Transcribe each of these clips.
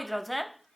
moi drodzy,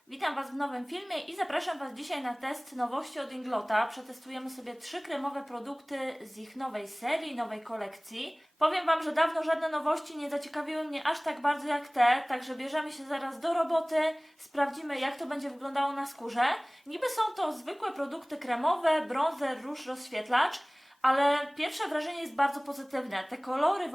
witam Was w nowym filmie i zapraszam Was dzisiaj na test nowości od Inglota. Przetestujemy sobie trzy kremowe produkty z ich nowej serii, nowej kolekcji. Powiem Wam, że dawno żadne nowości nie zaciekawiły mnie aż tak bardzo jak te, także bierzemy się zaraz do roboty, sprawdzimy jak to będzie wyglądało na skórze. Niby są to zwykłe produkty kremowe, bronzer, róż, rozświetlacz, ale pierwsze wrażenie jest bardzo pozytywne. Te kolory w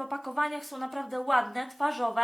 opakowaniach są naprawdę ładne, twarzowe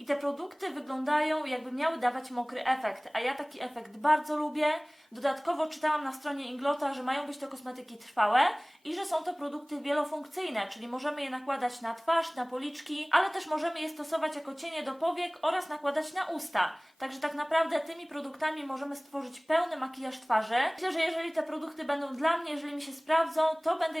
i te produkty wyglądają jakby miały dawać mokry efekt, a ja taki efekt bardzo lubię. Dodatkowo czytałam na stronie Inglota, że mają być to kosmetyki trwałe i że są to produkty wielofunkcyjne, czyli możemy je nakładać na twarz, na policzki, ale też możemy je stosować jako cienie do powiek oraz nakładać na usta. Także tak naprawdę tymi produktami możemy stworzyć pełny makijaż twarzy. Myślę, że jeżeli te produkty będą dla mnie, jeżeli mi się sprawdzą, to będę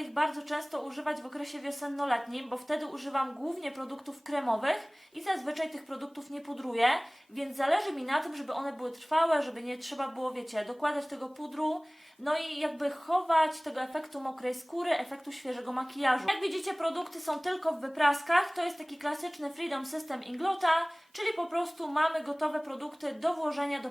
ich bardzo często używać w okresie wiosenno-letnim, bo wtedy używam głównie produktów kremowych i zazwyczaj tych produktów nie pudruję, więc zależy mi na tym, żeby one były trwałe, żeby nie trzeba było, wiecie, dokładać tego pudru, no i jakby chować tego efektu mokrej skóry, efektu świeżego makijażu. Jak widzicie, produkty są tylko w wypraskach. To jest taki klasyczny Freedom System Inglota, czyli po prostu mamy gotowe produkty do włożenia do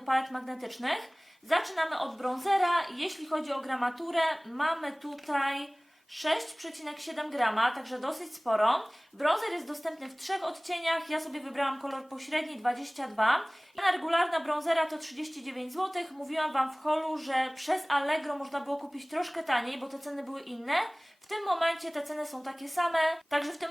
palet magnetycznych. Zaczynamy od bronzera. Jeśli chodzi o gramaturę, mamy tutaj 6,7 grama, także dosyć sporo. Bronzer jest dostępny w trzech odcieniach. Ja sobie wybrałam kolor pośredni 22. Cena regularna bronzera to 39 zł. Mówiłam Wam w holu, że przez Allegro można było kupić troszkę taniej, bo te ceny były inne. W tym momencie te ceny są takie same, także w tym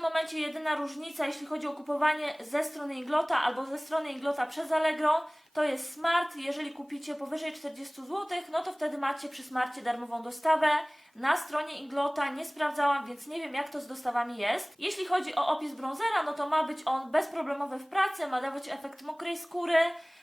momencie jedyna różnica, jeśli chodzi o kupowanie ze strony Inglota albo ze strony Inglota przez Allegro, to jest Smart. Jeżeli kupicie powyżej 40 zł, no to wtedy macie przy Smarcie darmową dostawę. Na stronie Inglota nie sprawdzałam, więc nie wiem jak to z dostawami jest. Jeśli chodzi o opis bronzera, no to ma być on bezproblemowy w pracy, ma dawać efekt mokrej skóry,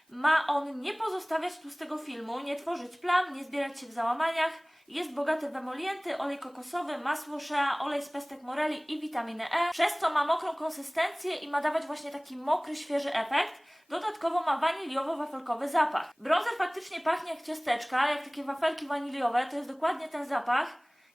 ma on nie pozostawiać tłustego filmu, nie tworzyć plam, nie zbierać się w załamaniach. Jest bogaty w emolienty, olej kokosowy, masło shea, olej z pestek moreli i witaminę E, przez co ma mokrą konsystencję i ma dawać właśnie taki mokry, świeży efekt. Dodatkowo ma waniliowo-wafelkowy zapach. Bronzer faktycznie pachnie jak ciasteczka, jak takie wafelki waniliowe, to jest dokładnie ten zapach.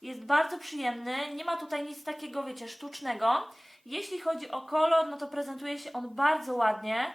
Jest bardzo przyjemny, nie ma tutaj nic takiego, wiecie, sztucznego. Jeśli chodzi o kolor, no to prezentuje się on bardzo ładnie,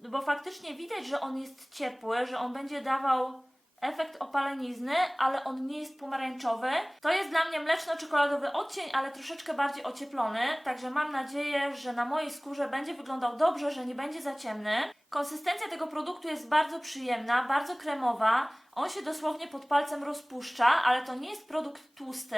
bo faktycznie widać, że on jest ciepły, że on będzie dawał efekt opalenizny, ale on nie jest pomarańczowy. To jest dla mnie mleczno-czekoladowy odcień, ale troszeczkę bardziej ocieplony, także mam nadzieję, że na mojej skórze będzie wyglądał dobrze, że nie będzie za ciemny. Konsystencja tego produktu jest bardzo przyjemna, bardzo kremowa. On się dosłownie pod palcem rozpuszcza, ale to nie jest produkt tłusty.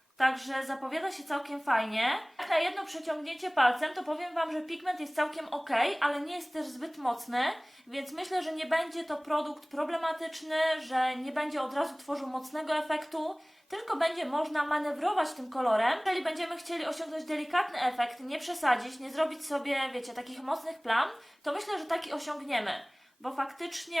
Także zapowiada się całkiem fajnie. Jak na jedno przeciągnięcie palcem, to powiem Wam, że pigment jest całkiem ok, ale nie jest też zbyt mocny, więc myślę, że nie będzie to produkt problematyczny, że nie będzie od razu tworzył mocnego efektu, tylko będzie można manewrować tym kolorem. Jeżeli będziemy chcieli osiągnąć delikatny efekt, nie przesadzić, nie zrobić sobie, wiecie, takich mocnych plam, to myślę, że taki osiągniemy. Bo faktycznie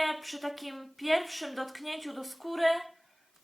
przy takim pierwszym dotknięciu do skóry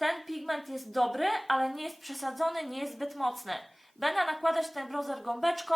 ten pigment jest dobry, ale nie jest przesadzony, nie jest zbyt mocny. Będę nakładać ten bronzer gąbeczką.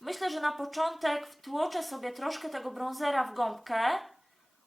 Myślę, że na początek wtłoczę sobie troszkę tego bronzera w gąbkę,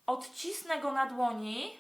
odcisnę go na dłoni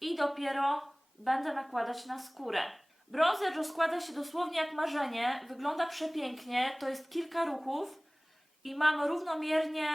i dopiero będę nakładać na skórę. Bronzer rozkłada się dosłownie jak marzenie, wygląda przepięknie, to jest kilka ruchów i mam równomiernie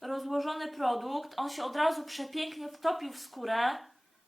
rozłożony produkt. On się od razu przepięknie wtopił w skórę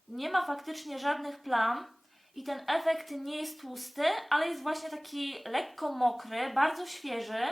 nie ma faktycznie żadnych plam i ten efekt nie jest tłusty, ale jest właśnie taki lekko mokry, bardzo świeży.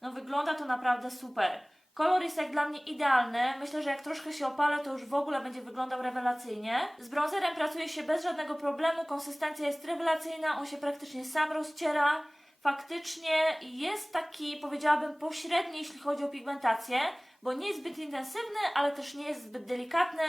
No wygląda to naprawdę super. Kolor jest jak dla mnie idealny. Myślę, że jak troszkę się opalę, to już w ogóle będzie wyglądał rewelacyjnie. Z bronzerem pracuje się bez żadnego problemu. Konsystencja jest rewelacyjna, on się praktycznie sam rozciera. Faktycznie jest taki, powiedziałabym, pośredni, jeśli chodzi o pigmentację, bo nie jest zbyt intensywny, ale też nie jest zbyt delikatny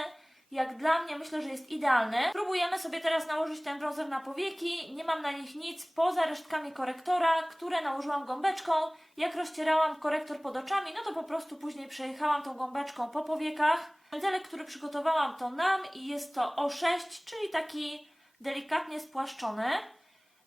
jak dla mnie myślę, że jest idealny. Próbujemy sobie teraz nałożyć ten bronzer na powieki. Nie mam na nich nic poza resztkami korektora, które nałożyłam gąbeczką. Jak rozcierałam korektor pod oczami, no to po prostu później przejechałam tą gąbeczką po powiekach. Pędzelek, który przygotowałam to nam i jest to O6, czyli taki delikatnie spłaszczony.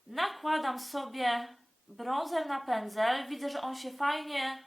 Nakładam sobie bronzer na pędzel. Widzę, że on się fajnie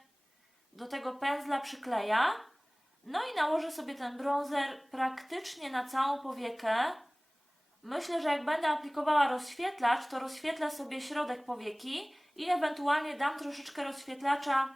do tego pędzla przykleja. No i nałożę sobie ten bronzer praktycznie na całą powiekę. Myślę, że jak będę aplikowała rozświetlacz, to rozświetlę sobie środek powieki i ewentualnie dam troszeczkę rozświetlacza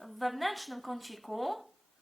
w wewnętrznym kąciku,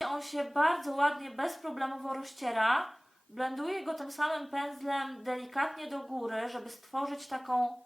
On się bardzo ładnie, bezproblemowo rozciera. Blenduję go tym samym pędzlem delikatnie do góry, żeby stworzyć taką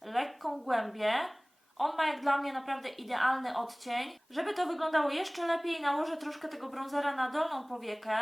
lekką głębię. On ma jak dla mnie naprawdę idealny odcień. Żeby to wyglądało jeszcze lepiej, nałożę troszkę tego bronzera na dolną powiekę.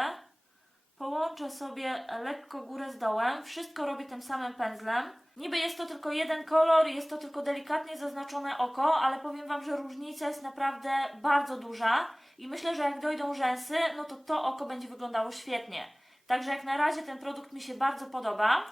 Połączę sobie lekko górę z dołem. Wszystko robię tym samym pędzlem. Niby jest to tylko jeden kolor, jest to tylko delikatnie zaznaczone oko, ale powiem Wam, że różnica jest naprawdę bardzo duża i myślę, że jak dojdą rzęsy, no to to oko będzie wyglądało świetnie. Także jak na razie ten produkt mi się bardzo podoba.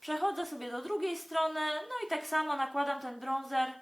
Przechodzę sobie do drugiej strony, no i tak samo nakładam ten bronzer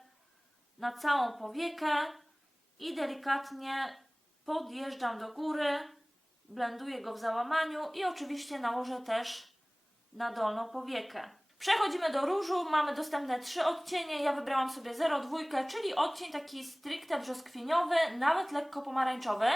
na całą powiekę i delikatnie podjeżdżam do góry, blenduję go w załamaniu i oczywiście nałożę też na dolną powiekę. Przechodzimy do różu, mamy dostępne trzy odcienie, ja wybrałam sobie 02, czyli odcień taki stricte brzoskwiniowy, nawet lekko pomarańczowy.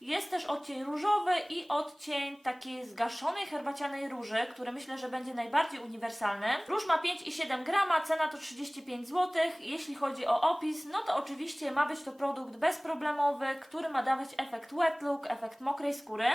Jest też odcień różowy i odcień takiej zgaszonej herbacianej róży, który myślę, że będzie najbardziej uniwersalny. Róż ma 5,7 grama, cena to 35 zł. Jeśli chodzi o opis, no to oczywiście ma być to produkt bezproblemowy, który ma dawać efekt wet look, efekt mokrej skóry.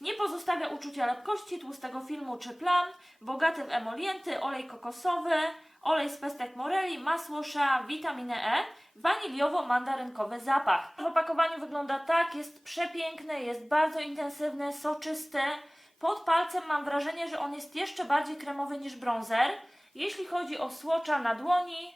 Nie pozostawia uczucia lepkości, tłustego filmu czy plam, bogaty w emolienty, olej kokosowy, olej z pestek moreli, masło sza, witaminę E, waniliowo-mandarynkowy zapach. W opakowaniu wygląda tak, jest przepiękny, jest bardzo intensywny, soczysty. Pod palcem mam wrażenie, że on jest jeszcze bardziej kremowy niż bronzer. Jeśli chodzi o słocza na dłoni,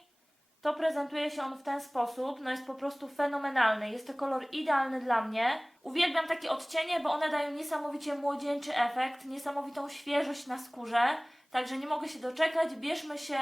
to prezentuje się on w ten sposób. No jest po prostu fenomenalny. Jest to kolor idealny dla mnie. Uwielbiam takie odcienie, bo one dają niesamowicie młodzieńczy efekt, niesamowitą świeżość na skórze. Także nie mogę się doczekać. Bierzmy się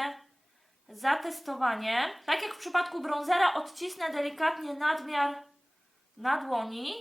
za testowanie. Tak jak w przypadku bronzera, odcisnę delikatnie nadmiar na dłoni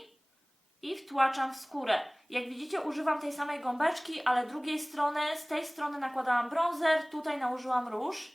i wtłaczam w skórę. Jak widzicie, używam tej samej gąbeczki, ale drugiej strony, z tej strony nakładałam bronzer, tutaj nałożyłam róż.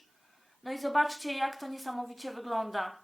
No i zobaczcie, jak to niesamowicie wygląda.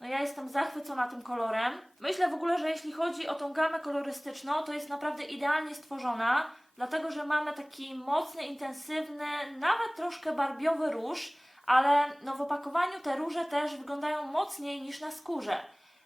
No ja jestem zachwycona tym kolorem. Myślę w ogóle, że jeśli chodzi o tą gamę kolorystyczną, to jest naprawdę idealnie stworzona, dlatego że mamy taki mocny, intensywny, nawet troszkę barbiowy róż, ale no w opakowaniu te róże też wyglądają mocniej niż na skórze.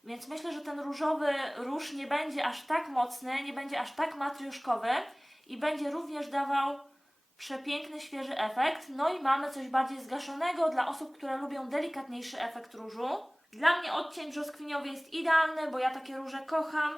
Więc myślę, że ten różowy róż nie będzie aż tak mocny, nie będzie aż tak matriuszkowy i będzie również dawał przepiękny, świeży efekt. No i mamy coś bardziej zgaszonego dla osób, które lubią delikatniejszy efekt różu. Dla mnie odcień brzoskwiniowy jest idealny, bo ja takie róże kocham.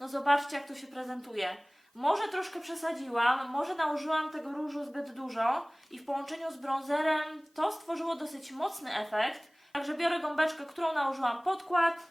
No zobaczcie, jak to się prezentuje. Może troszkę przesadziłam, może nałożyłam tego różu zbyt dużo i w połączeniu z bronzerem to stworzyło dosyć mocny efekt. Także biorę gąbeczkę, którą nałożyłam podkład,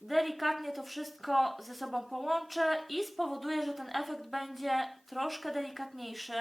delikatnie to wszystko ze sobą połączę i spowoduje, że ten efekt będzie troszkę delikatniejszy.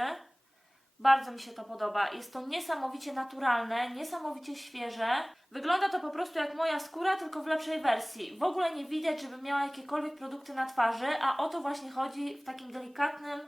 Bardzo mi się to podoba. Jest to niesamowicie naturalne, niesamowicie świeże. Wygląda to po prostu jak moja skóra, tylko w lepszej wersji. W ogóle nie widać, żebym miała jakiekolwiek produkty na twarzy, a o to właśnie chodzi w takim delikatnym,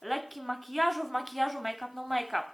lekkim makijażu, w makijażu make-up no make-up.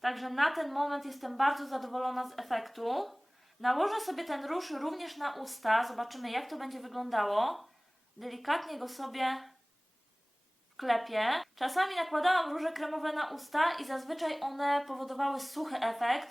Także na ten moment jestem bardzo zadowolona z efektu. Nałożę sobie ten róż również na usta. Zobaczymy, jak to będzie wyglądało. Delikatnie go sobie wklepię. Czasami nakładałam róże kremowe na usta i zazwyczaj one powodowały suchy efekt.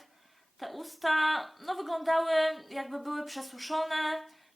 Te usta no, wyglądały jakby były przesuszone.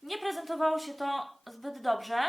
Nie prezentowało się to zbyt dobrze.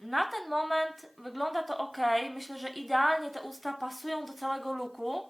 Na ten moment wygląda to ok. Myślę, że idealnie te usta pasują do całego looku.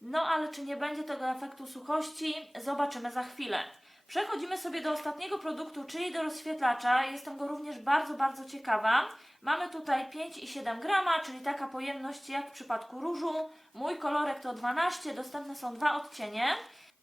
No ale czy nie będzie tego efektu suchości? Zobaczymy za chwilę. Przechodzimy sobie do ostatniego produktu, czyli do rozświetlacza. Jestem go również bardzo, bardzo ciekawa. Mamy tutaj 5,7 grama, czyli taka pojemność jak w przypadku różu. Mój kolorek to 12, dostępne są dwa odcienie.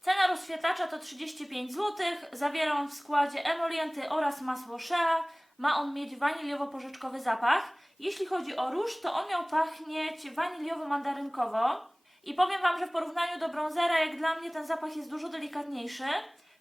Cena rozświetlacza to 35 zł. Zawiera on w składzie emolienty oraz masło shea. Ma on mieć waniliowo-porzeczkowy zapach. Jeśli chodzi o róż, to on miał pachnieć waniliowo-mandarynkowo. I powiem Wam, że w porównaniu do bronzera, jak dla mnie ten zapach jest dużo delikatniejszy.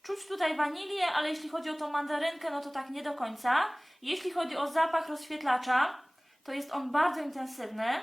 Czuć tutaj wanilię, ale jeśli chodzi o tą mandarynkę, no to tak nie do końca. Jeśli chodzi o zapach rozświetlacza, to jest on bardzo intensywny.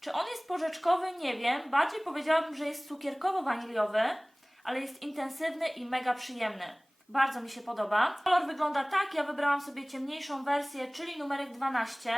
Czy on jest porzeczkowy? Nie wiem. Bardziej powiedziałabym, że jest cukierkowo-waniliowy, ale jest intensywny i mega przyjemny. Bardzo mi się podoba. Kolor wygląda tak, ja wybrałam sobie ciemniejszą wersję, czyli numerek 12.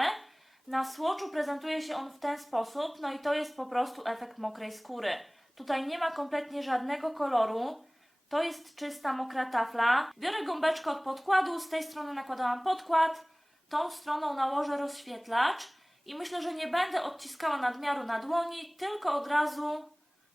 Na słoczu prezentuje się on w ten sposób, no i to jest po prostu efekt mokrej skóry. Tutaj nie ma kompletnie żadnego koloru. To jest czysta mokra tafla. Biorę gąbeczkę od podkładu, z tej strony nakładałam podkład, tą stroną nałożę rozświetlacz i myślę, że nie będę odciskała nadmiaru na dłoni, tylko od razu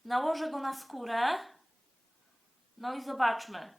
nałożę go na skórę. No i zobaczmy.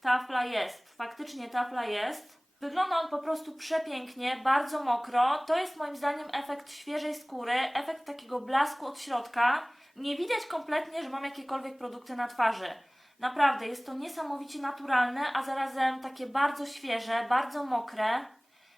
Tafla jest, faktycznie tafla jest. Wygląda on po prostu przepięknie, bardzo mokro. To jest moim zdaniem efekt świeżej skóry, efekt takiego blasku od środka. Nie widać kompletnie, że mam jakiekolwiek produkty na twarzy. Naprawdę, jest to niesamowicie naturalne, a zarazem takie bardzo świeże, bardzo mokre.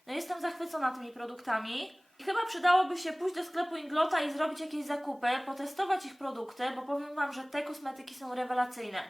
No jestem zachwycona tymi produktami. I chyba przydałoby się pójść do sklepu Inglota i zrobić jakieś zakupy, potestować ich produkty, bo powiem Wam, że te kosmetyki są rewelacyjne.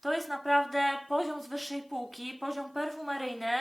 To jest naprawdę poziom z wyższej półki, poziom perfumeryjny.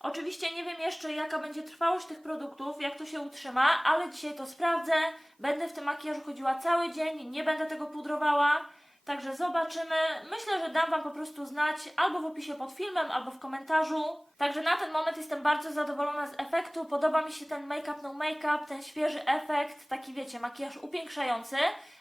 Oczywiście nie wiem jeszcze, jaka będzie trwałość tych produktów, jak to się utrzyma, ale dzisiaj to sprawdzę. Będę w tym makijażu chodziła cały dzień, nie będę tego pudrowała. Także zobaczymy. Myślę, że dam Wam po prostu znać albo w opisie pod filmem, albo w komentarzu. Także na ten moment jestem bardzo zadowolona z efektu. Podoba mi się ten make-up no make-up, ten świeży efekt, taki wiecie, makijaż upiększający.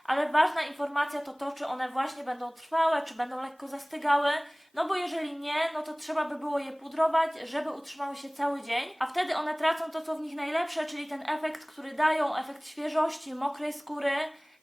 Ale ważna informacja to to, czy one właśnie będą trwałe, czy będą lekko zastygały. No bo jeżeli nie, no to trzeba by było je pudrować, żeby utrzymały się cały dzień, a wtedy one tracą to, co w nich najlepsze, czyli ten efekt, który dają, efekt świeżości, mokrej skóry.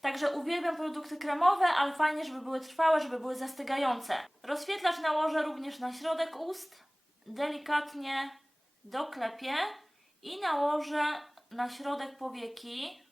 Także uwielbiam produkty kremowe, ale fajnie, żeby były trwałe, żeby były zastygające. Rozświetlacz nałożę również na środek ust, delikatnie doklepię i nałożę na środek powieki.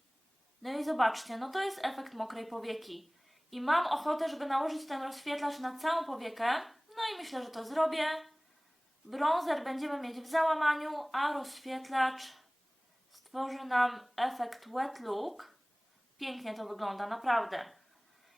No i zobaczcie, no to jest efekt mokrej powieki. I mam ochotę, żeby nałożyć ten rozświetlacz na całą powiekę. No i myślę, że to zrobię. Bronzer będziemy mieć w załamaniu, a rozświetlacz stworzy nam efekt wet look. Pięknie to wygląda, naprawdę.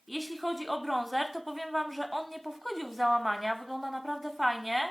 Jeśli chodzi o bronzer, to powiem Wam, że on nie powchodził w załamania, wygląda naprawdę fajnie.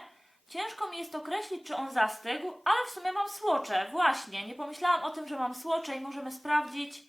Ciężko mi jest określić, czy on zastygł, ale w sumie mam słocze. Właśnie, nie pomyślałam o tym, że mam słocze i możemy sprawdzić,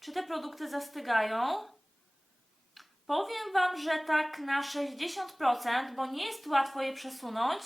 czy te produkty zastygają. Powiem Wam, że tak na 60%, bo nie jest łatwo je przesunąć,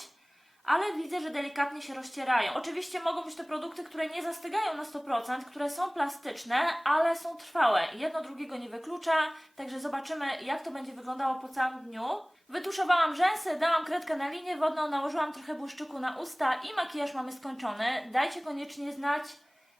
ale widzę, że delikatnie się rozcierają. Oczywiście mogą być to produkty, które nie zastygają na 100%, które są plastyczne, ale są trwałe. Jedno drugiego nie wyklucza, także zobaczymy, jak to będzie wyglądało po całym dniu. Wytuszowałam rzęsy, dałam kredkę na linię wodną, nałożyłam trochę błyszczyku na usta i makijaż mamy skończony. Dajcie koniecznie znać,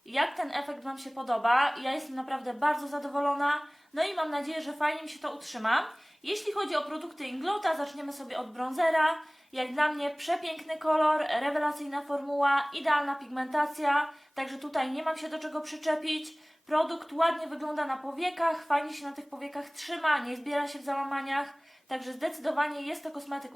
jak ten efekt Wam się podoba. Ja jestem naprawdę bardzo zadowolona. No i mam nadzieję, że fajnie mi się to utrzyma. Jeśli chodzi o produkty Inglota, zaczniemy sobie od bronzera. Jak dla mnie przepiękny kolor, rewelacyjna formuła, idealna pigmentacja, także tutaj nie mam się do czego przyczepić. Produkt ładnie wygląda na powiekach, fajnie się na tych powiekach trzyma, nie zbiera się w załamaniach, także zdecydowanie jest to kosmetyk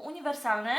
uniwersalny.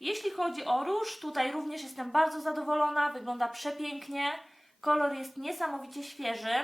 Jeśli chodzi o róż, tutaj również jestem bardzo zadowolona, wygląda przepięknie, kolor jest niesamowicie świeży.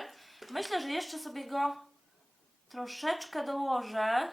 Myślę, że jeszcze sobie go troszeczkę dołożę.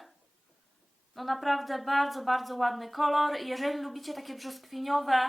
No naprawdę bardzo, bardzo ładny kolor. Jeżeli lubicie takie brzoskwiniowe,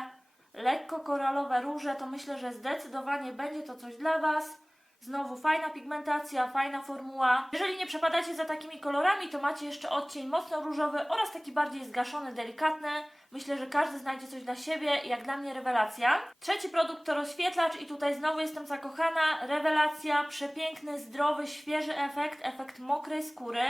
lekko koralowe róże, to myślę, że zdecydowanie będzie to coś dla Was. Znowu fajna pigmentacja, fajna formuła. Jeżeli nie przepadacie za takimi kolorami, to macie jeszcze odcień mocno różowy oraz taki bardziej zgaszony, delikatny. Myślę, że każdy znajdzie coś dla siebie, jak dla mnie rewelacja. Trzeci produkt to rozświetlacz i tutaj znowu jestem zakochana. Rewelacja, przepiękny, zdrowy, świeży efekt, efekt mokrej skóry.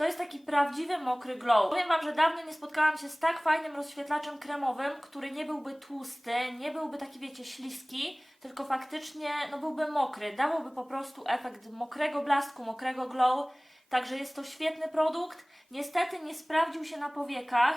To jest taki prawdziwy mokry glow. Powiem Wam, że dawno nie spotkałam się z tak fajnym rozświetlaczem kremowym, który nie byłby tłusty, nie byłby taki, wiecie, śliski, tylko faktycznie no, byłby mokry. Dawałby po prostu efekt mokrego blasku, mokrego glow. Także jest to świetny produkt. Niestety nie sprawdził się na powiekach,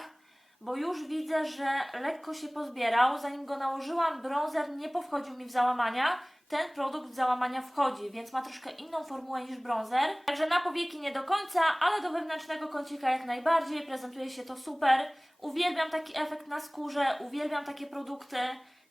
bo już widzę, że lekko się pozbierał. Zanim go nałożyłam, bronzer nie powchodził mi w załamania. Ten produkt załamania wchodzi, więc ma troszkę inną formułę niż bronzer. Także na powieki nie do końca, ale do wewnętrznego kącika jak najbardziej. Prezentuje się to super. Uwielbiam taki efekt na skórze, uwielbiam takie produkty.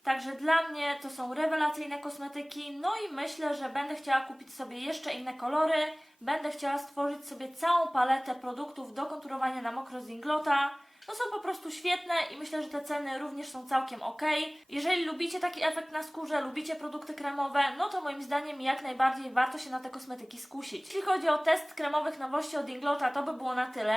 Także dla mnie to są rewelacyjne kosmetyki. No i myślę, że będę chciała kupić sobie jeszcze inne kolory. Będę chciała stworzyć sobie całą paletę produktów do konturowania na mokro z Inglota. No są po prostu świetne i myślę, że te ceny również są całkiem ok. Jeżeli lubicie taki efekt na skórze, lubicie produkty kremowe, no to moim zdaniem jak najbardziej warto się na te kosmetyki skusić. Jeśli chodzi o test kremowych nowości od Inglota, to by było na tyle.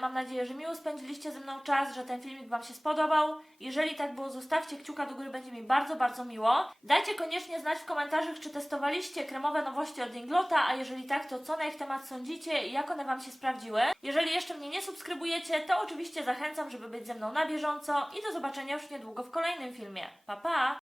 Mam nadzieję, że miło spędziliście ze mną czas, że ten filmik Wam się spodobał. Jeżeli tak było, zostawcie kciuka do góry, będzie mi bardzo, bardzo miło. Dajcie koniecznie znać w komentarzach, czy testowaliście kremowe nowości od Inglota, a jeżeli tak, to co na ich temat sądzicie i jak one Wam się sprawdziły. Jeżeli jeszcze mnie nie subskrybujecie, to oczywiście zachęcam, żeby być ze mną na bieżąco i do zobaczenia już niedługo w kolejnym filmie. Pa, pa!